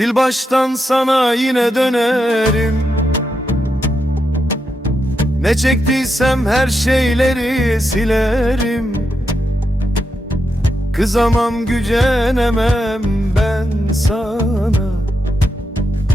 Sil baştan sana yine dönerim. Ne çektiysem her şeyleri silerim. Kızamam gücenemem ben sana.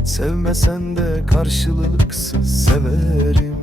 Sevmesen de karşılıksız severim.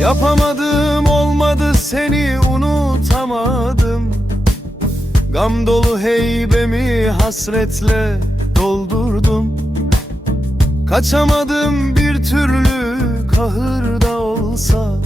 Yapamadım olmadı seni unutamadım Gam dolu heybemi hasretle doldurdum. Kaçamadım bir türlü kahırda olsa.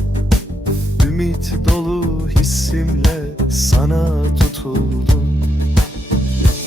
Ümit dolu hissimle sana tutuldum.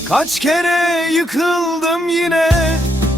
Kaç kere yıkıldım yine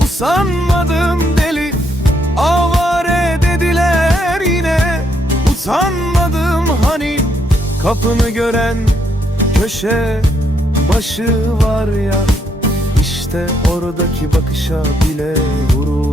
Usanmadım deli. Avare dediler yine Utanmadım hani. Kapını gören köşe başı var ya İşte oradaki bakışa bile vuruldum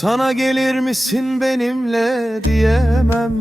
Sana gelir misin benimle diyemem.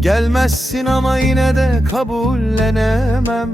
Gelmezsin ama yine de kabullenemem.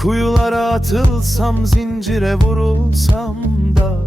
Kuyulara atılsam zincire vurulsam da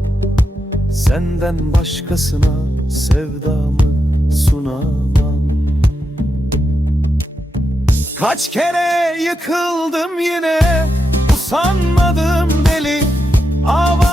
Senden başkasına sevdamı sunamam. Kaç kere yıkıldım yine Usanmadım deli. Avare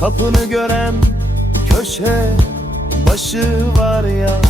Kapını gören köşe başı var ya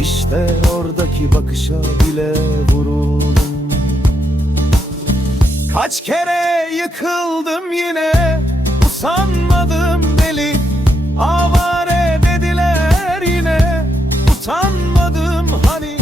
İşte oradaki bakışa bile vuruldum Kaç kere yıkıldım yine Usanmadım deli. Avare dediler yine Utanmadım hani.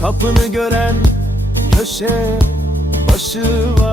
Kapını gören köşe başı var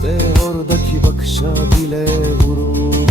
işte oradaki bakışa bile vurulur.